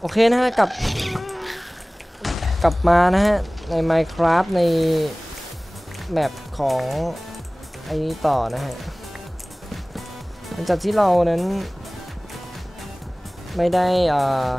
โอเคนะฮะกลับ กลับมานะฮะ ใน Minecraft ในแมปของไอ้นี้ต่อนะฮะหลังจากที่เรานั้น ไม่ได้อ่า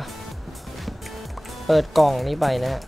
เปิดกล่องนี้ไปนะฮะ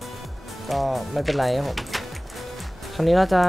ก็ไม่เป็นไรครับผม คราวนี้เราจะ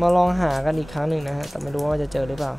มาลองหากันอีกครั้งหนึ่งนะฮะ แต่ไม่รู้ว่าจะเจอหรือเปล่า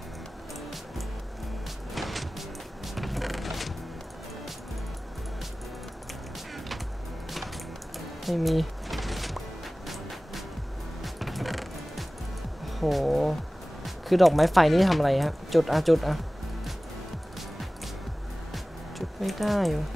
ไม่มี โห คือดอกไม้ไฟนี่ทำอะไรครับจุดอะจุดอะจุดไม่ได้วะ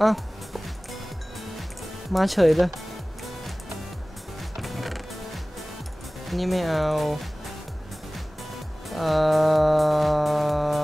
อ้าวมาเฉยเลย นี่ไม่เอา เอ่อ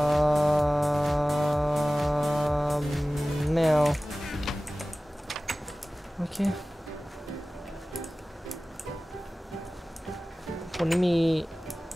คนนี้มี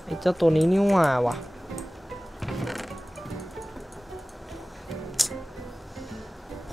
ไอ้เจ้าตัวนี้นี่หว่าวะ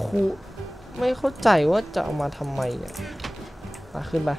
ครูไม่เข้าใจว่าจะเอามาทำไมอะมาขึ้นไป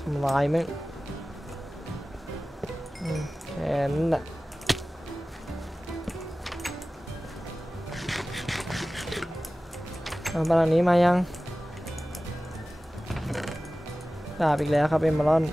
ทำลายแม่งอืมแค่นั้นแหละเอาบ้านนี้มายังดาบอีกแล้วครับเอมเมอรอน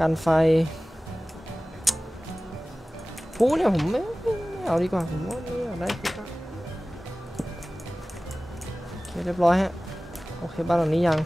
กันไฟพูเนี่ยผมไม่ไม่เอาดีกว่าผมว่าไม่อยากได้พูอะโอเคเรียบร้อยฮะโอเคบ้านหลังนี้ยัง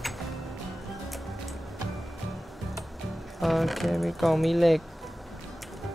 โอเคมีกล่องมีเหล็ก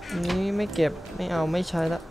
อันนี้ไม่เก็บไม่เอาไม่ใช้ละ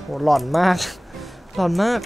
โหหล่อนมาก หล่อนมาก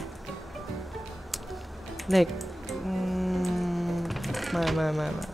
เหล็ก มามามามา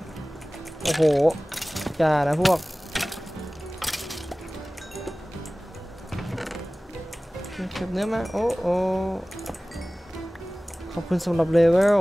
โอ้โหอย่านะพวกเก็บเนื้อมา โอ้โอขอบคุณสำหรับเลเวล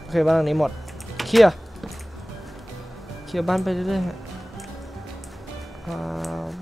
โอเค บ้านหลังนี้หมด เคลียร์เคลียร์บ้านไปเรื่อยๆฮะ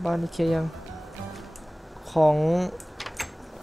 บ้านนี้เคลียร์ยัง ของ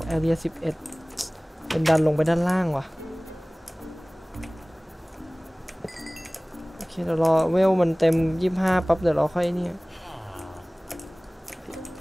แอเรีย11 เป็นดันลงไปด้านล่างว่ะ เคเดี๋ยวรอเวลมันเต็ม25ปั๊บเดี๋ยวเราค่อยเนี่ย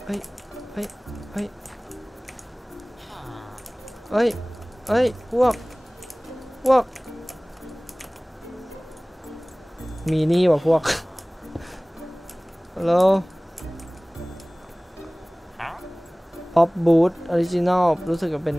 เฮ้ยเฮ้ยเฮ้ยเฮ้ยเฮ้ยพวกพวก มีนี่ว่ะพวกฮัลโหลป๊อป boot original รู้สึกจะเป็น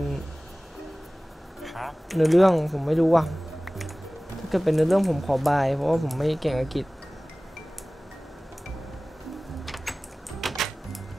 เนื้อเรื่องผมไม่รู้ว่ะถ้า เกิดเป็นเรื่องผมขอบาย เพราะว่าผมไม่เก่งอังกฤษ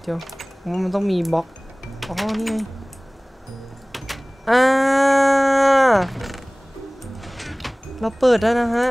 เดี๋ยวผมว่ามันต้องมีบล็อกอ๋อนี่ไงอ่าเราเปิดได้วนะฮะ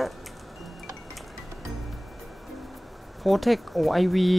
โ o เทคโอไอวี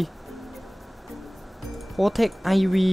โ o เทคไอวี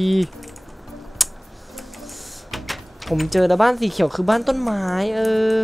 ผมเจอแต่บ้านสีเขียวคือบ้านต้นไม้เออ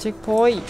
เช็คพอยต์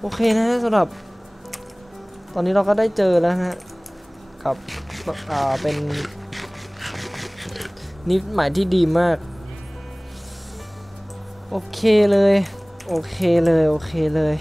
โอเคนะฮะสำหรับ ตอนนี้เราก็ได้เจอแล้วฮะกับอ่าเป็นนิดหมายที่ดีมาก โอเคเลย โอเคเลย โอเคเลย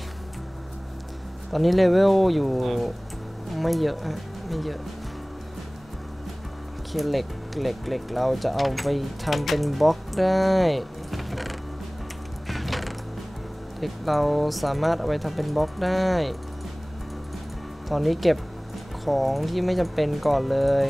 ตอนนี้เลเวลอยู่ไม่เยอะฮะไม่เยอะโอเคเหล็กเหล็กเหล็กเราจะเอาไปทำเป็นบล็อกได้ เหล็กเราสามารถเอาไปทำเป็นบล็อกได้ ตอนนี้เก็บของที่ไม่จำเป็นก่อนเลย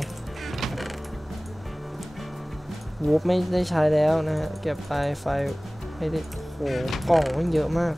วูฟไม่ได้ใช้แล้วนะฮะ เก็บไปไฟไม่ได้โหกล่องมันเยอะมาก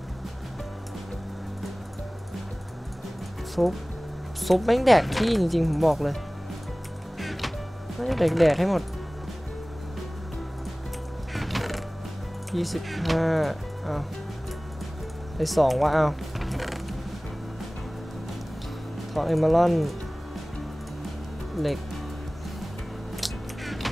ซุป ซุปแม่งแดกที่จริงๆ ผมบอกเลยน่าจะแดกแดกให้หมด 25เอาว ไปสองว่าเอาทองเอมเมอรอนเหล็ก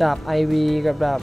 ดาบไอวีกับดาบ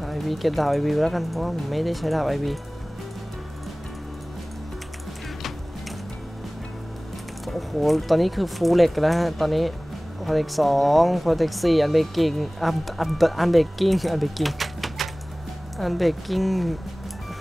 ไอวีเก็บดาบไอวีแล้วกัน เพราะว่าผมไม่ได้ใช้ดาบไอวีโอ้โห ตอนนี้คือ full เหล็กแล้วฮะ ตอนนี้ protect สอง protect สี่ unbreaking อันอัน unbreaking unbreaking unbreaking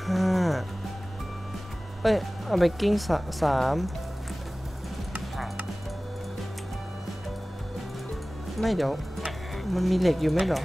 ห้าเอ้ย unbreaking สามไม่เดี๋ยว มันมีเหล็กอยู่ไหมหรอ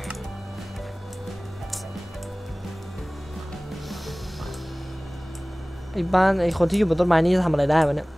ไอ้บ้านไอ้คนที่อยู่บนต้นไม้นี่จะทำอะไรได้วะเนี่ย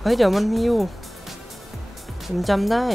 เฮ้ยเดี๋ยวมันมีอยู่ ผมจำได้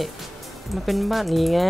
มันเป็นบ้านนี้ไง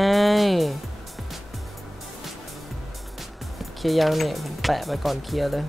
ลียร์ยังเนี่ยผมแปะไปก่อนเคลียร์เลย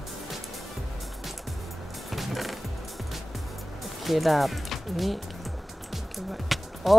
เคียดาบนี่โอ้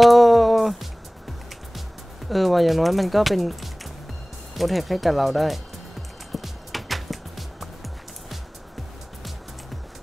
เออว่าอย่างน้อยมันก็เป็นโปรเทคให้กับเราได้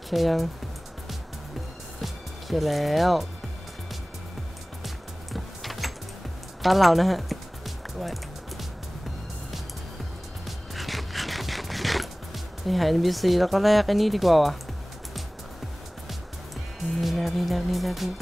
เคลียร์ยังเคลียร์แล้วบ้านเรานะฮะไว้ นี่หาย NPC แล้วก็แลกไอ้นี่ดีกว่าวะนี่แลกนี่แลกนี่แลกนี่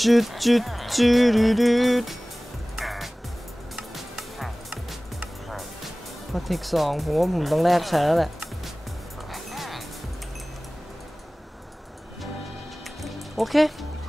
จุดจุดจุดจุดจุดพอเทคสองผมว่าผมต้องแลกใช้แล้วแหละโอเค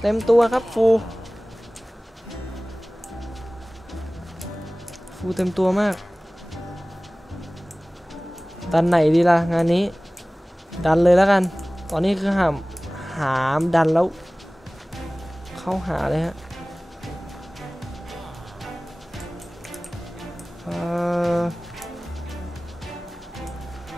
เต็มตัวครับฟู ฟูเต็มตัวมาก ดันไหนดีล่ะงานนี้ ดันเลยแล้วกัน ตอนนี้คือหามหามดันแล้ว เข้าหาเลยฮะออ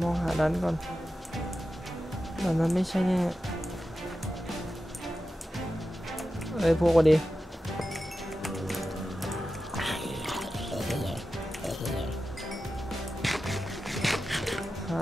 มองหาดันก่อนดันนั้นไม่ใช่แน่เอ้ยพวกวันดี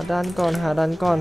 หาดันก่อน หาดันก่อน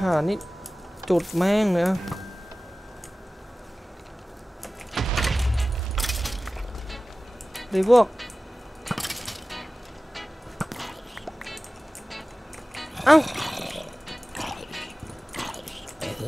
หานี่จุดแม่งเลยอะดีพวก เอ้า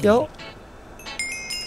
เดี๋ยว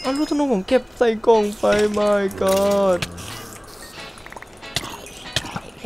เอาลูกธนูผมเก็บใส่กล่องไป my god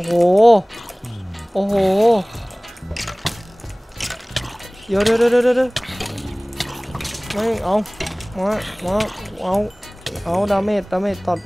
โอ้โห โอ้โห เดี๋ยวเดี๋ยวเดี๋ยวเดี๋ยวไม่เอามามาเอาเอา damage damage ตัด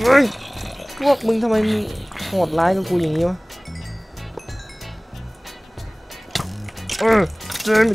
เฮ้ยพวกมึงทำไมมึงโหดร้ายกับกูอย่างนี้วะเออเจม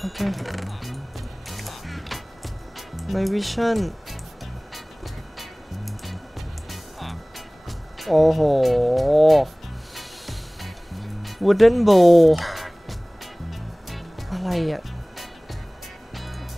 โอเค My vision โอ้โห wooden bow อะไรอะ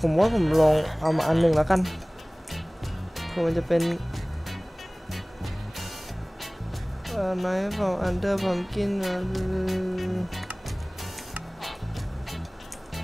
ผมว่าผมลองเอามาอันหนึ่งแล้วกันเพื่อมันจะเป็นเอ่อ knife from under pumpkin นะ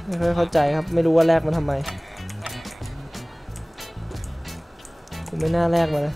ไม่ค่อยเข้าใจครับ ไม่รู้ว่าแลกมันทำไม กูไม่น่าแลกมาเลย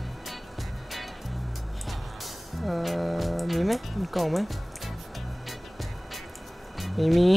เอ่อมีไหมมีกล่องไหมไม่มี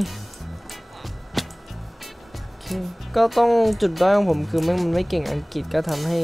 โอเคก็ต้องจุดด้อยของผมคือมันมันไม่เก่งอังกฤษก็ทำให้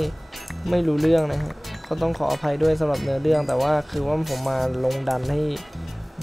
ไม่รู้เรื่องนะฮะก็ต้องขออภัยด้วยสำหรับเนื้อเรื่อง แต่ว่าคือว่าผมมาลงดันให้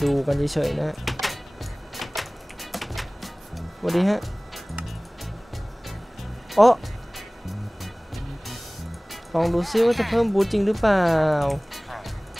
ดูกันเฉยๆนะฮะสวัสดีฮะโอ้ ลองดูซิว่าจะเพิ่มบูทจริงหรือเปล่า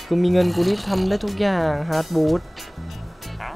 คือมีเงินกูนี่ทำได้ทุกอย่าง heart boot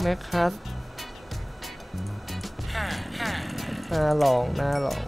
แม็กคัสน่าลองน่าลอง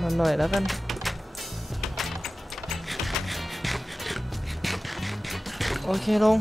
มาหน่อยแล้วกันโอเคลง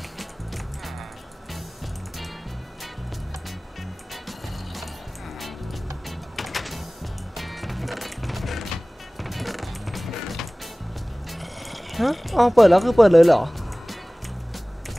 อ๋อเปิดแล้วคือเปิดเลยเหรอ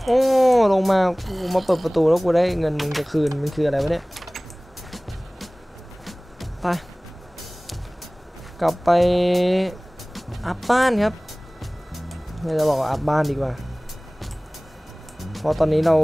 โอ้ลงมากูมาเปิดประตูแล้วกูได้เงินมึงจะคืนมันคืออะไรวะเนี่ยไปกลับไปอัพบ้านครับไม่จะบอกว่าอัพบ้านดีกว่าเพราะตอนนี้เรา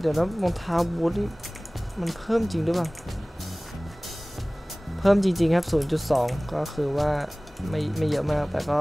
เดี๋ยวนะรองเท้าบูทนี่มันเพิ่มจริงหรือเปล่าเพิ่มจริง ๆ ครับ 0.2 ก็คือว่าไม่ไม่เยอะมากแต่ก็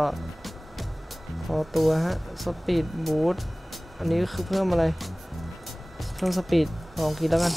พอตัวฮะ speed boot อันนี้คือเพิ่มอะไร เพิ่ม speed ลองคิดแล้วกัน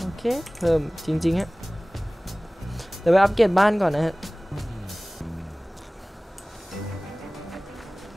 โอเค เพิ่มจริงๆฮะเดี๋ยวไปอัปเกรดบ้านก่อนนะฮะ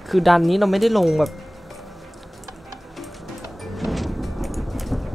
คือดันนี้เราไม่ได้ลงแบบ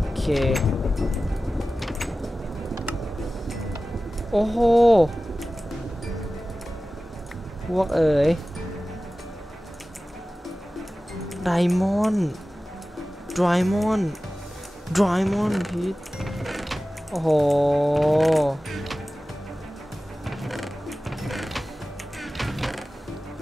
โอเค โอ้โห พวกเอ๋ยไดมอนด์ไดมอนด์ไดมอนด์พีทโอ้โห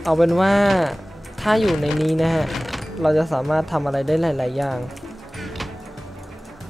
เอาเป็นว่าถ้าอยู่ในนี้นะฮะ เราจะสามารถทำอะไรได้หลาย ๆ อย่าง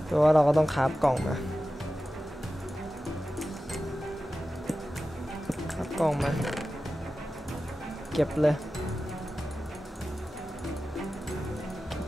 เพราะว่าเราก็ต้องคราฟกล่องมาคราฟกล่องมา เก็บเลย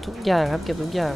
ทุกอย่างครับ เก็บทุกอย่าง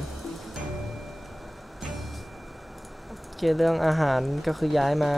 เกี่ยวเรื่องอาหารก็คือย้ายมา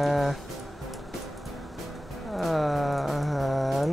อาหาร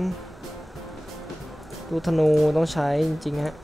ลูธนูต้องใช้จริงๆฮะ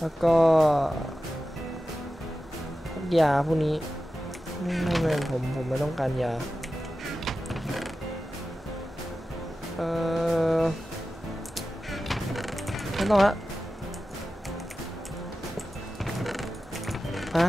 แล้วก็พวกยาพวกนี้ไม่ไม่ไม่ผมผมไม่ต้องการยา เออไม่ต้องละอะ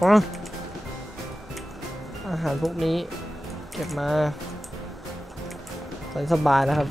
อ๋ออาหารพวกนี้ เก็บมาใส่สบายนะครับ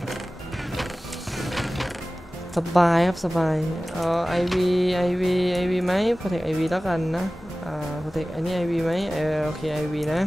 สบายครับสบาย เออไอวีไอวีไอวีไหมโปรเทคไอวีแล้วกันนะ อ่าโปรเทคอันนี้ไอวีไหมเออโอเคไอวีนะ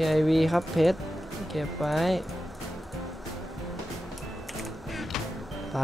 โอเคไอวีครับเพชรเก็บไว้ไป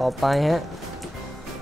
ต่อไปฮะ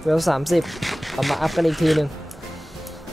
เวล30เรามา up กันอีกทีหนึ่ง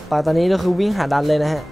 ไปตอนนี้ก็คือวิ่งหาดันเลยนะฮะ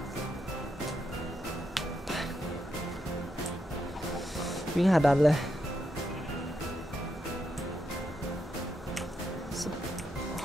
วิ่งหาดันเลย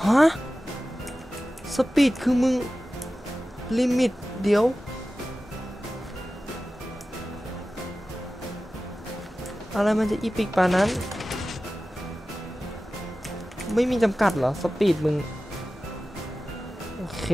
ฮะ speed คือมึง limit เดี๋ยว อะไรมันจะอีพิกปานั้น ไม่มีจำกัดเหรอ สปีดมึง โอเค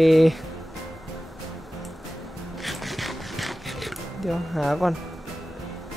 เดี๋ยวหาก่อน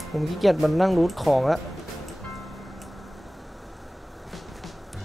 ผมขี้เกียจมันนั่งรูทของแล้ว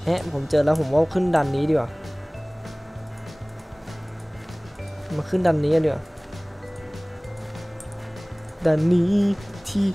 แฮะผมเจอแล้วผมว่าขึ้นดันนี้ดีกว่า มาขึ้นดันนี้กันดีกว่าดันนี้ที่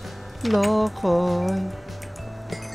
รอคอย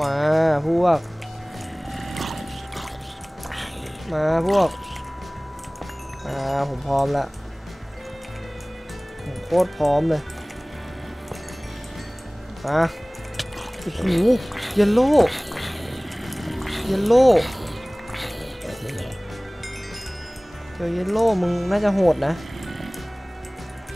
มาพวก มาพวก มาผมพร้อมแล้วผมโคตรพร้อมเลย มาโอ้โห yellow yellow อ yellow มึงน่าจะโหดนะ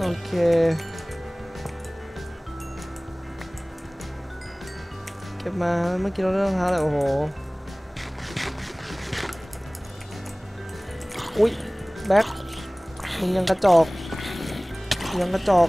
โอเค เก็บมาเมื่อกี้เราได้รองเท้าแล้วโอ้โห อุ้ยแบ็คมึงยังกระจอก ยังกระจอก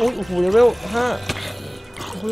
อุ้ยโอ้โหเลเวลห้าโอ้โ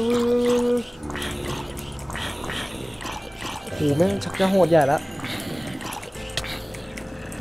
โอ้แม่งชักจะโหดใหญ่ละ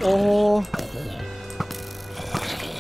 โอ้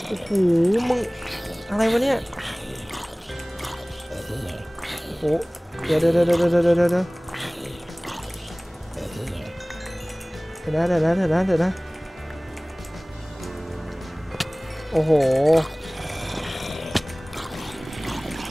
โอ้โหมึงอะไรวะเนี่ยโอ้เดี๋ยวเดี๋ยวเดี๋ยวเดี๋ยวเดี๋ยวเดี๋ยวเดี๋ยวนะเดี๋ยวนะเดี๋นะเดี๋นะโอ้โห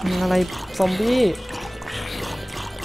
มึงอะไรซอมบี้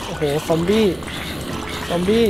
โอ้โหซอมบี้ ซอมบี้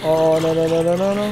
โอ้ no no no no no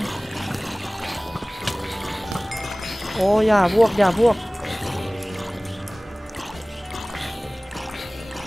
โอ้อย่าพวกอย่าพวก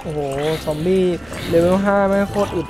โอ้โห ซอมบี้เลเวล5ไม่โคตรอึด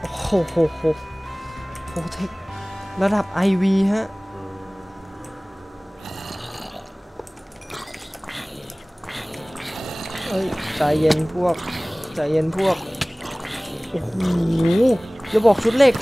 โอ้โหโหโหโหเทคระดับ IV ฮะ ใจเย็นพวกใจเย็นพวกโอ้โหอย่าบอกชุดเหล็ก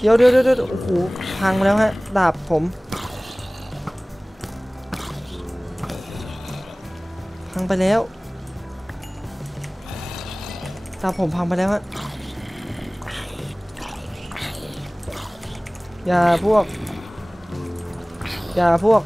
เดี๋ยวเดี๋ยวเดี๋ยวเดี๋ยวโอ้โหพังไปแล้วฮะดาบผมพังไปแล้วดาบผมพังไปแล้วฮะอย่าพวกอย่าพวก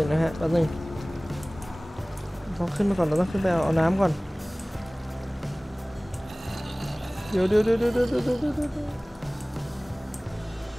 นึ่งนะฮะแป๊บนึงต้องขึ้นมาก่อนเราต้องขึ้นไปเอาเอาน้ำก่อนเดี๋ยวเดี๋ยวเดี๋ยวเดี๋ยวเดี๋ยวเดี๋ยว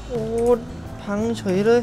โอ้พังเฉยเลย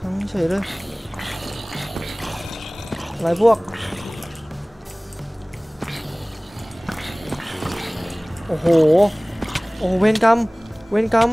พังเฉยเลยหลายพวก โอ้โห โอ้เวรกรรมเวรกรรม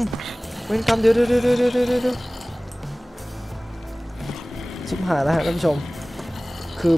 เวรกรรมเดี๋ยวเดี๋ยวเดี๋ยวเดี๋ยวเดี๋ยวชิบหายแล้วฮะท่านผู้ชม คือ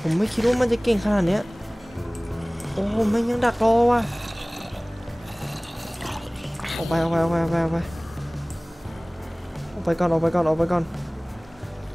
ผมไม่คิดว่ามันจะเก่งขนาดเนี้ยโอ้มันยังดักรอว่ะออกไปออกไปออกไปออกไปออกไปออกไปก่อนออกไปก่อนออกไปก่อน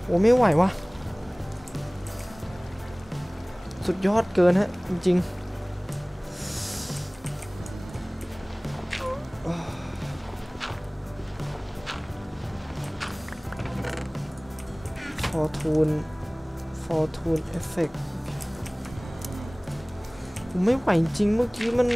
โอ้ไม่ไหวว่ะสุดยอดเกินฮะจริงๆ fortune fortune effectผมไม่ไหวจริงเมื่อกี้มัน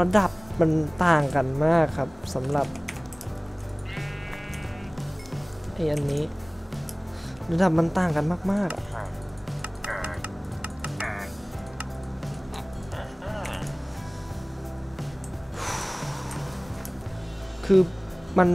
ระดับมันต่างกันมากครับสำหรับไออันนี้ ระดับมันต่างกันมากๆอะคือมัน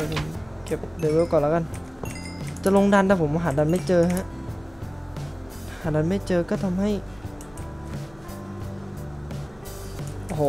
เดี๋ยวผมเก็บ level ก่อนแล้วกัน จะลงดันแต่ผมหาดันไม่เจอฮะ หาดันไม่เจอก็ทำให้ โอ้โห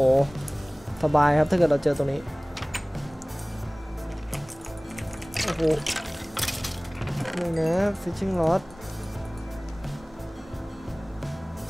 สบายครับถ้าเกิดเราเจอตรงนี้ โอ้โหนี่นะ fishing rod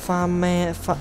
ฟาร์มแมฟา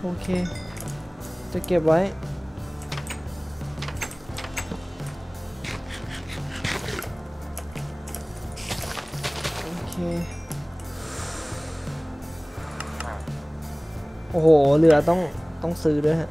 โอเค จะเก็บไว้ โอเค โอ้โหเรือต้องต้องซื้อด้วยฮะ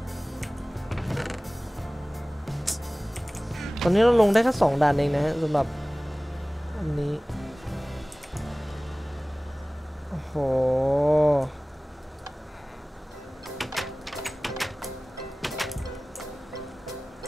ตอนนี้เราลงได้แค่สองด่านเองนะฮะสำหรับอันนี้ โอ้โห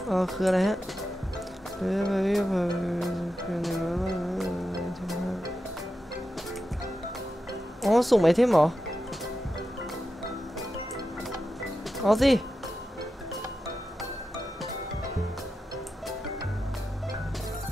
เออคืออะไรฮะเรือไปวิ่งไปอ๋อสุ่มไอเทมเหรอ เอาสิ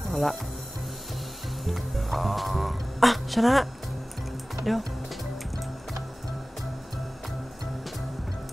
เอาละอะ ชนะ เดี๋ยว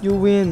you win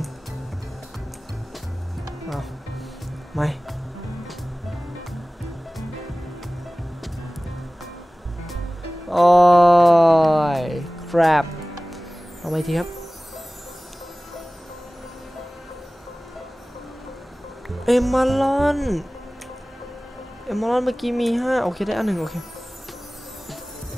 อย crap เอาไปทีครับเอมมาลอนเอมมาลอนเมื่อกี้มีห้าโอเคได้อันหนึ่งโอเค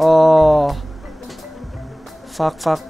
อ๋อฟักฟัก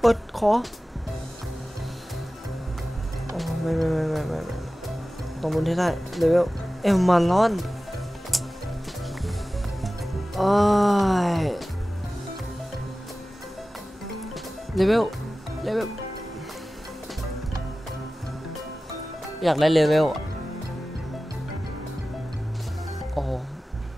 เปิดขอ ตรงบนที่ได้เลเวลเอมมาลอนโอ้ยเลเวลเลเวลอยากได้เลเวลอะโอ้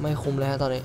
ไม่คุ้มเลยฮะตอนนี้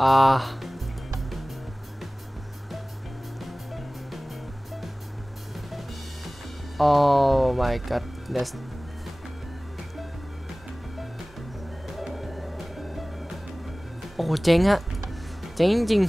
อ่า Oh my goodness โอ้โหเจ๋งฮะเจ๋งจริง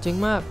เจ๋งมาก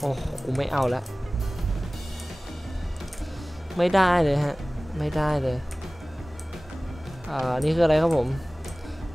โอ้โหกูไม่เอาล้วไม่ได้เลยฮะ ไม่ได้เลย อ่า นี่คืออะไรครับผม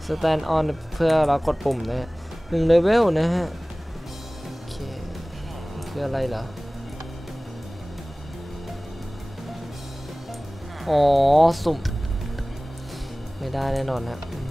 stand on เพื่อเรากดปุ่มนะฮะหนึ่งเลเวลนะฮะ โอเคนี่คืออะไรเหรอ อ๋อ สุ่ม ไม่ได้แน่นอนครับอืม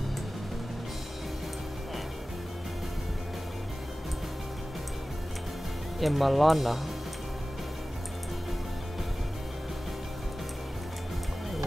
เอมมาลอนเหรอ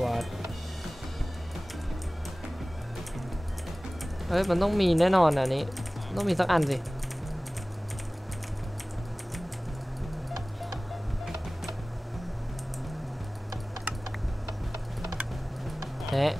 วัด ฮ้ย มันต้องมีแน่นอนอันนี้ ต้องมีสักอันสิแฮะ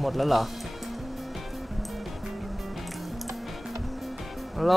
หมดแล้วเหรอฮัลโหล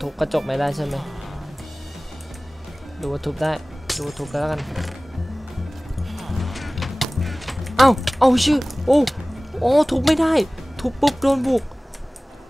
ทุบกระจกไม่ได้ใช่ไหมดูว่าทุบได้ ดูว่าทุบได้แล้วกัน อ้าเอาชื่อโอ้โอ้ทุบไม่ได้ ทุบปุ๊บโดนบุก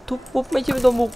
ทุบปุ๊บไม่ใช่โดนบุก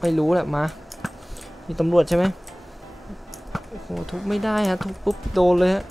ไม่รู้แหละมามีตำรวจใช่ไหมโอ้โหทุบไม่ได้ฮะทุบปุ๊บโดนเลยฮะ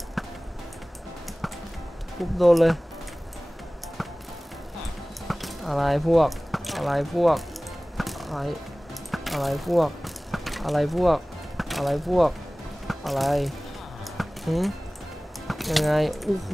ทุบโดนเลย อะไรพวก อะไรพวก อะไร อะไรพวก อะไรพวก อะไรพวก อะไรหืม ยังไงโอ้โห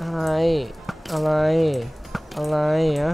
อะไร อะไร อะไรฮะ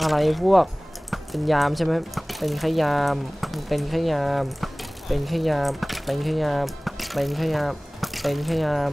อะไรพวก เป็นยามใช่ไหมเป็นแค่ยาม เป็นแค่ยาม เป็นแค่ยาม เป็นแค่ยาม เป็นแค่ยาม เป็นแค่ยาม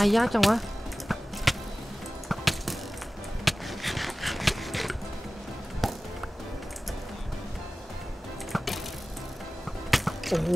ายยากจังวะ โอ้โห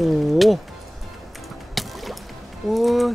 โอ้ย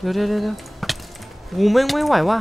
เดี๋ยวเดี๋ยวเดี๋ยวโอ้โหแม่ไม่ไหวว่ะ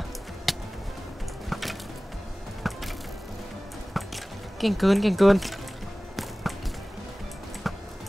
เก่งเกินเก่งเกิน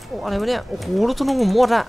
โอ้อะไรวะเนี่ย โอ้โหลูกธนูผมหมดอะ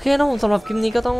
เคนะผมสำหรับคลิปนี้ก็ต้อง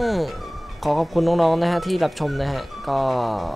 ขอขอบคุณน้องๆนะฮะที่รับชมนะฮะก็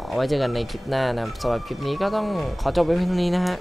เอาไว้เจอกันในคลิปหน้านะครับสำหรับคลิปนี้ก็ต้องขอจบไปเพียงเท่านี้นะฮะ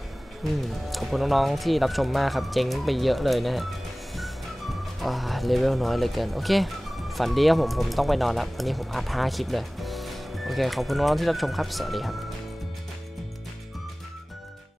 อขอบคุณน้องๆที่รับชมมากครับเจ๊งไปเยอะเลยนะฮะเลเวลน้อยเลยเกินโอเค ฝันดีครับผมผมต้องไปนอนแล้ววันนี้ผมอัด5คลิปเลย โอเค ขอบคุณน้องๆที่รับชมครับ สวัสดีครับ